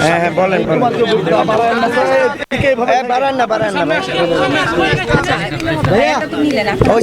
হ্যাঁ হ্যাঁ বলেন বলেন হ্যাঁ, না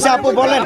আপু বলেন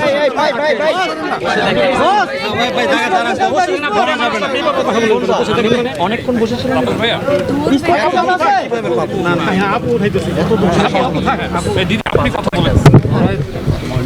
এই, এই, ভাই ভাই ভাই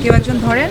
কেউ একজন ধরেন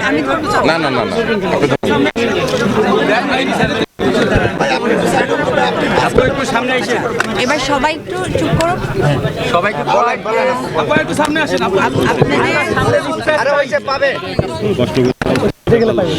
আমি-? না না না এবার সবাই একটু চুপ করো আপনাদের আরে ওই যে পাবে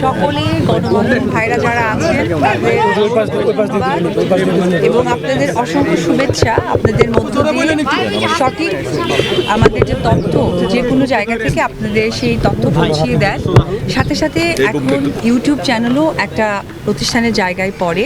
সকলে গণমাধ্যম ভাইরা যারা আছেন এবং আপনাদের অসংখ্য শুভেচ্ছা, আপনাদের মধ্য দিয়ে সঠিক আমাদের যে তথ্য, যে কোনো জায়গা থেকে আপনাদের সেই তথ্য পৌঁছিয়ে দেন। সাথে সাথে এখন ইউটিউব চ্যানেলও একটা প্রতিষ্ঠানের জায়গায় পড়ে।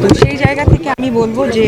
তো সেই জায়গা থেকে আমি বলব যে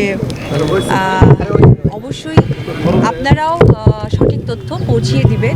অবশ্যই আপনারাও সঠিক তথ্য পৌঁছিয়ে দিবেন।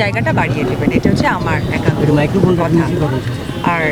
জায়গাটা বাড়িয়ে দেবেন। এটা হচ্ছে আমার একান্ত কথা। আর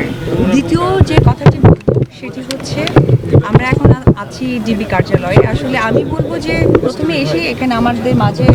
দ্বিতীয় যে কথাটি সেটি হচ্ছে আমরা এখন আছি ডিবি কার্যালয়ে। আসলে আমি বলব যে প্রথমে এসে এখানে আমাদের মাঝে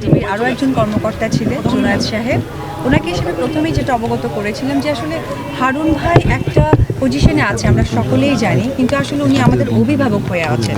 ডিবির আরও একজন কর্মকর্তা ছিলেন জুনায়দ সাহেব। ওনাকে হিসেবে প্রথমেই যেটা অবগত করেছিলাম যে আসলে হারুন ভাই একটা পজিশনে আছে, আমরা সকলেই জানি, কিন্তু আসলে উনি আমাদের অভিভাবক হয়ে আছেন।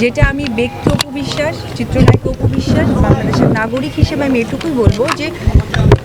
যেটা আমি ব্যক্তি উপবিশ্বাস চিত্রনায়ক উপবিশ্বাস বাংলাদেশের নাগরিক হিসেবে আমি এটুকুই বলব যে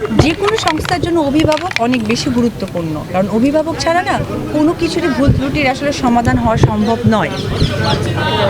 যে কোনো সংস্থার জন্য অভিভাবক অনেক বেশি গুরুত্বপূর্ণ। কারণ অভিভাবক ছাড়া না কোনো কিছুরই ভুল ত্রুটির আসলে সমাধান হওয়া সম্ভব নয়।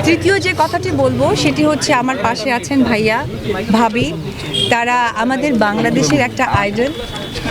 তৃতীয় যে কথাটি বলব, সেটি হচ্ছে আমার পাশে আছেন ভাইয়া, ভাবি। তারা আমাদের বাংলাদেশের একটা আইডল।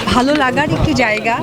ভালো লাগার একটি জায়গা।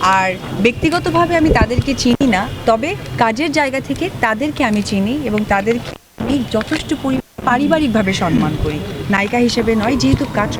আর ব্যক্তিগতভাবে আমি তাদেরকে চিনি না, তবে কাজের জায়গা থেকে তাদেরকে আমি চিনি এবং তাদেরকে আমি যথেষ্ট পরি- পারিবারিকভাবে সম্মান করি। নায়িকা হিসেবে নয়, যেহেতু কাজ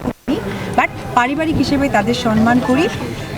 পারিবারিক হিসেবে তাদের সম্মান করি।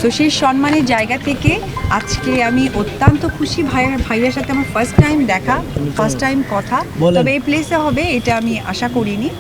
তো সেই সম্মানের জায়গা থেকে আজকে আমি অত্যন্ত খুশি ভাইয়ের ভাইয়ের সাথে আমার ফার্স্ট টাইম দেখা ফার্স্ট টাইম কথা। তবে এই প্লেসে হবে এটা আমি আশা করিনি।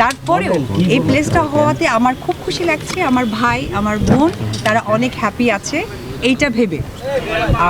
তারপরেও এই প্লেসটা হওয়াতে আমার খুব খুশি লাগছে আমার ভাই আমার বোন তারা অনেক হ্যাপি আছে এইটা ভেবে।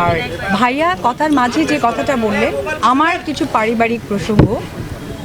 আর ভাইয়া কথার মাঝে যে কথাটা বললেন আমার কিছু পারিবারিক প্রসঙ্গ।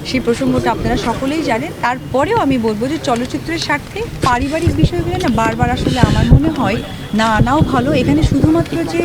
সেই প্রসঙ্গটা আপনারা সকলেই জানেন। তারপরেও আমি বলব যে চলচ্চিত্রের স্বার্থে পারিবারিক বিষয়গুলো না বারবার আসলে আমার মনে হয়, না আনাও ভালো। এখানে শুধুমাত্র যে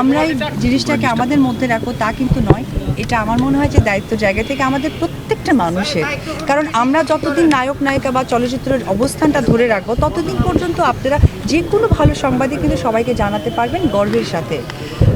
আমরা এই জিনিসটাকে আমাদের মধ্যে রাখব তা কিন্তু নয়, এটা আমার মনে হয় যে দায়িত্ব জায়গা থেকে আমাদের প্রত্যেকটা মানুষের। কারণ আমরা যতদিন নায়ক, নায়িকা বা চলচ্চিত্রের অবস্থানটা ধরে রাখব, ততদিন পর্যন্ত আপনারা যে কোনো ভালো সংবাদই কিন্তু সবাইকে জানাতে পারবেন গর্বের সাথে।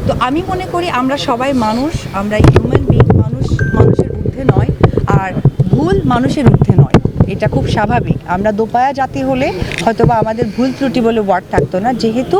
তো আমি মনে করি আমরা সবাই মানুষ, আমরা হিউম্যান বিং মানুষ মানুষের ঊর্ধ্বে নয় আর ভুল মানুষের ঊর্ধ্বে নয়। এটা খুব স্বাভাবিক। আমরা দোপায়া জাতি হলে হয়তোবা আমাদের ভুল ত্রুটি বলে ওয়ার্ড থাকতো না। যেহেতু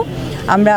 আমরা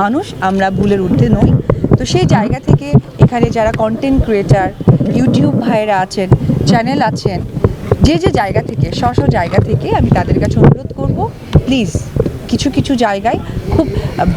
মানুষ, আমরা ভুলের ঊর্ধ্বে নই। তো সেই জায়গা থেকে এখানে যারা কন্টেন্ট ক্রিয়েটার ইউটিউব ভাইয়েরা আছেন চ্যানেল আছেন, যে যে জায়গা থেকে, স্ব স্ব জায়গা থেকে আমি তাদের কাছে অনুরোধ করব প্লিজ কিছু কিছু জায়গায় খুব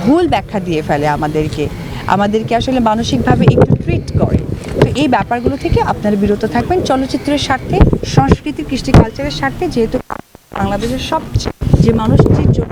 ভুল ব্যাখ্যা দিয়ে ফেলে আমাদেরকে। আমাদেরকে আসলে মানসিকভাবে একটু ট্রিট করে। এই ব্যাপারগুলো থেকে আপনারা বিরত থাকবেন। চলচ্চিত্রের স্বার্থে, সংস্কৃতি, কৃষ্টি কালচারের স্বার্থে যেহেতু বাংলাদেশের সবচেয়ে যে মানুষটির জন্য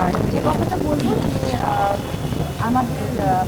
আর যে কথাটা আমার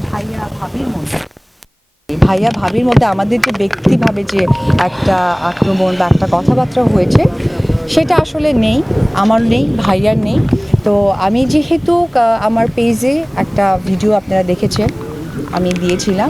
ভাইয়া, ভাবির মধ্যে ভাইয়া ভাবির মধ্যে আমাদের যে ব্যক্তিভাবে যে একটা আক্রমণ বা একটা কথাবার্তা হয়েছে, সেটা আসলে নেই, আমার নেই, ভাইয়ার নেই। তো আমি যেহেতু আমার পেজে একটা ভিডিও আপনারা দেখেছেন, আমি দিয়েছিলাম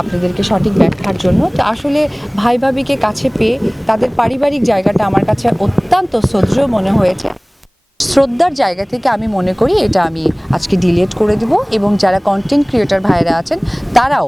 আপনাদেরকে সঠিক ব্যাখ্যার জন্য। তো আসলে ভাই ভাবিকে কাছে পেয়ে তাদের পারিবারিক জায়গাটা আমার কাছে অত্যন্ত শ্রদ্ধেয় মনে হয়েছে। শ্রদ্ধার জায়গা থেকে আমি মনে করি এটা আমি আজকে ডিলিট করে দিব এবং যারা কন্টেন্ট ক্রিয়েটার ভাইরা আছেন, তারাও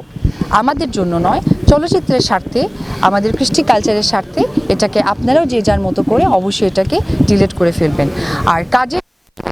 আমাদের জন্য নয়, চলচ্চিত্রের স্বার্থে, আমাদের কৃষ্টি কালচারের স্বার্থে এটাকে আপনারাও যে যার মতো করে অবশ্যই এটাকে ডিলেট করে ফেলবেন। আর কাজের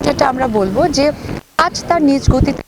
যেটা আমরা বলব যে, কাজ তার নিজ গতিতে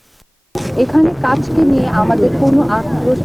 এখানে কাজকে নিয়ে আমাদের কোনো আক্রোশ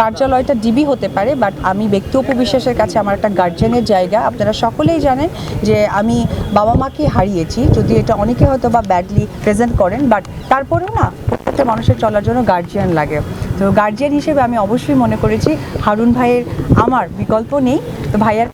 কার্যালয়টা ডিবি হতে পারে বাট আমি ব্যক্তি উপবিশ্বাসের কাছে আমার একটা গার্জেনের জায়গা। আপনারা সকলেই জানেন যে আমি বাবা মাকে হারিয়েছি, যদি এটা অনেকে হয়তো বা ব্যাডলি প্রেজেন্ট করেন বাট তারপরেও না, প্রত্যেকটা মানুষের চলার জন্য গার্জিয়ান লাগে। তো গার্জিয়ান হিসেবে আমি অবশ্যই মনে করেছি, হারুন ভাইয়ের আমার বিকল্প নেই। তো ভাইয়ার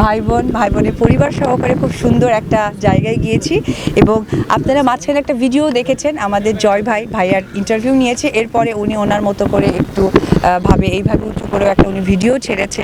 ভাই বোন, ভাই বোনের পরিবার সহকারে খুব সুন্দর একটা জায়গায় গিয়েছি এবং আপনারা মাঝখানে একটা ভিডিও দেখেছেন, আমাদের জয় ভাই, ভাইয়ার ইন্টারভিউ নিয়েছে, এরপরে উনি ওনার মতো করে একটু ভাবে, এইভাবে উঁচু করে একটা উনি ভিডিও ছেড়েছে।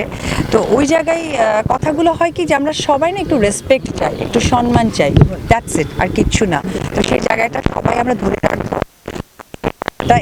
তো ওই জায়গায় কথাগুলো হয় কি যে আমরা সবাই না একটু রেসপেক্ট চাই, একটু সম্মান চাই দ্যাটস ইট আর কিচ্ছু না। তো সেই জায়গাটা সবাই আমরা ধরে রাখব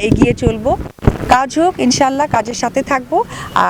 এগিয়ে চলবো। কাজ হোক ইনশাল্লাহ কাজের সাথে থাকব।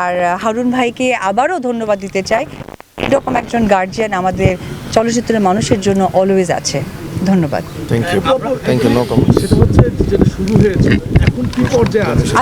আর হারুন ভাইকে আবারও ধন্যবাদ দিতে চাই। এরকম একজন গার্জিয়ান আমাদের চলচ্চিত্রের মানুষের জন্য অলওয়েজ আছে। ধন্যবাদ।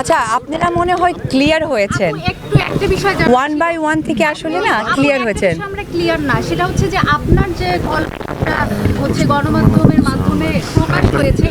আচ্ছা আপনারা মনে হয় ক্লিয়ার হয়েছেন। একটা বিষয় ওয়ান বাই ওয়ান থেকে আসলে না ক্লিয়ার হয়েছেন। আমরা ক্লিয়ার না সেটা হচ্ছে যে আপনার যে গল্পটা হচ্ছে গণমাধ্যমের মাধ্যমে প্রকাশ হয়েছে